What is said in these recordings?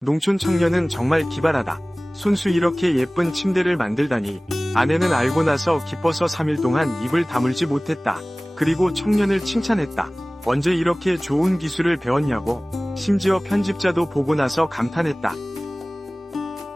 농촌 청년은 정말 기발하다. 손수 이렇게 예쁜 침대를 만들다니. 아내는 알고 나서 기뻐서 3일 동안 입을 다물지 못했다. 그리고 청년을 칭찬했다. 언제 이렇게 좋은 기술을 배웠냐고. 심지어 편집자도 보고 나서 감탄했다.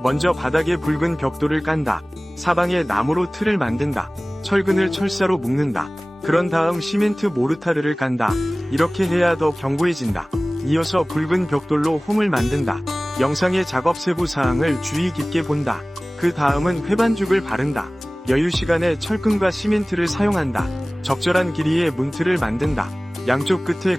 먼저 바닥에 붉은 벽돌을 깐다. 사방에 나무로 틀을 만든다. 철근을 철사로 묶는다. 그런 다음 시멘트 모르타르를 간다. 이렇게 해야 더 견고해진다. 이어서 붉은 벽돌로 홈을 만든다. 영상의 작업 세부 사항을 주의 깊게 본다. 그 다음은 회반죽을 바른다. 여유 시간에 철근과 시멘트를 사용한다. 적절한 길이의 문틀을 만든다. 양쪽 끝에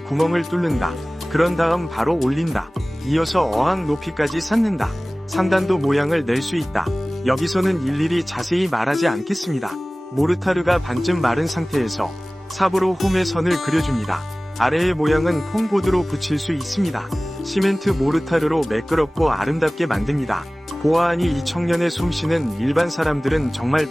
구멍을 뚫는다. 그런 다음 바로 올린다. 이어서 어항 높이까지 쌓는다. 상단도 모양을 낼 수 있다. 여기서는 일일이 자세히 말하지 않겠습니다. 모르타르가 반쯤 마른 상태에서 삽으로 홈의 선을 그려줍니다. 아래의 모양은 폼보드로 붙일 수 있습니다. 시멘트 모르타르로 매끄럽고 아름답게 만듭니다. 보아하니 이 청년의 솜씨는 일반 사람들은 정말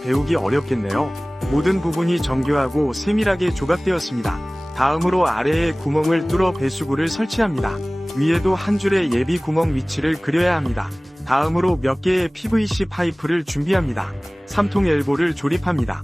배우기 어렵겠네요. 모든 부분이 정교하고 세밀하게 조각되었습니다. 다음으로 아래에 구멍을 뚫어 배수구를 설치합니다. 위에도 한 줄의 예비 구멍 위치를 그려야 합니다. 다음으로 몇 개의 PVC 파이프를 준비합니다. 3통 엘보를 조립합니다.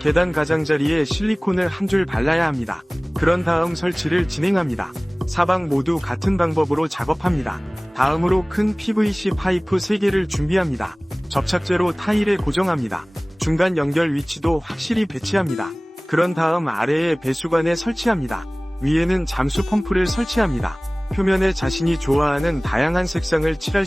계단 가장자리에 실리콘을 한 줄 발라야 합니다. 그런 다음 설치를 진행합니다. 사방 모두 같은 방법으로 작업합니다. 다음으로 큰 PVC 파이프 3개를 준비합니다. 접착제로 타일에 고정합니다. 중간 연결 위치도 확실히 배치합니다. 그런 다음 아래에 배수관에 설치합니다. 위에는 잠수 펌프를 설치합니다. 표면에 자신이 좋아하는 다양한 색상을 칠할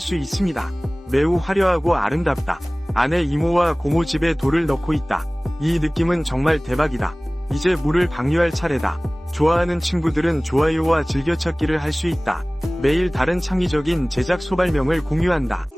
수 있습니다. 매우 화려하고 아름답다. 안에 이모와 고모 집에 돌을 넣고 있다. 이 느낌은 정말 대박이다. 이제 물을 방류할 차례다. 좋아하는 친구들은 좋아요와 즐겨찾기를 할 수 있다. 매일 다른 창의적인 제작 소발명을 공유한다.